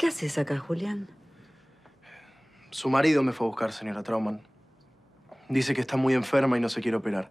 ¿Qué haces acá, Julián? Su marido me fue a buscar, señora Trauman. Dice que está muy enferma y no se quiere operar.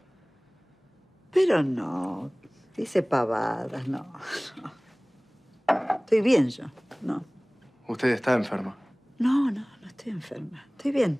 Pero no, dice pavadas, no. Estoy bien yo, no. Usted está enferma. No, no, no estoy enferma. Estoy bien,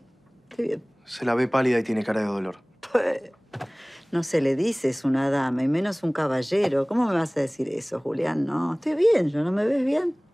estoy bien. Se la ve pálida y tiene cara de dolor. Pues, no se le dice es una dama y menos un caballero. ¿Cómo me vas a decir eso, Julián? No, estoy bien, yo no me ves bien.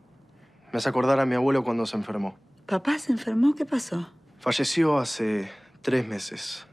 Me hace acordar a mi abuelo cuando se enfermó. ¿Papá se enfermó? ¿Qué pasó? Falleció hace tres meses.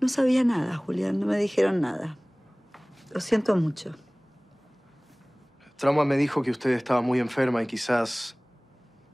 No sabía nada, Julián. No me dijeron nada. Lo siento mucho. Trauma me dijo que usted estaba muy enferma y quizás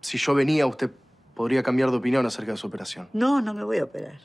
si yo venía usted podría cambiar de opinión acerca de su operación. No, no me voy a operar.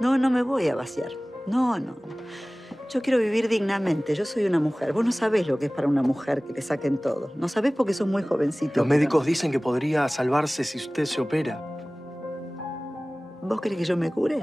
No, no me voy a vaciar. No, no. Yo quiero vivir dignamente. Yo soy una mujer. Vos no sabés lo que es para una mujer que le saquen todo. No sabés porque sos muy jovencito. Los médicos dicen que podría salvarse si usted se opera. ¿Vos querés que yo me cure?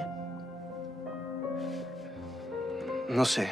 No sé.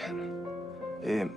Eh,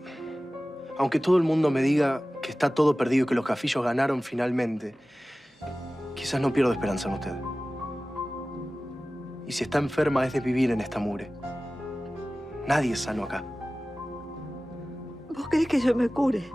aunque todo el mundo me diga que está todo perdido y que los cafillos ganaron finalmente, quizás no pierdo esperanza en usted. Y si está enferma es de vivir en esta mure. Nadie es sano acá. ¿Vos crees que yo me cure?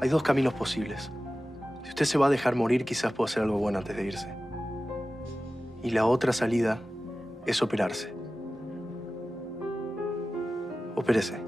Hay dos caminos posibles. Si usted se va a dejar morir, quizás pueda hacer algo bueno antes de irse. Y la otra salida es operarse. Opérese.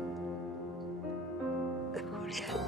Julia.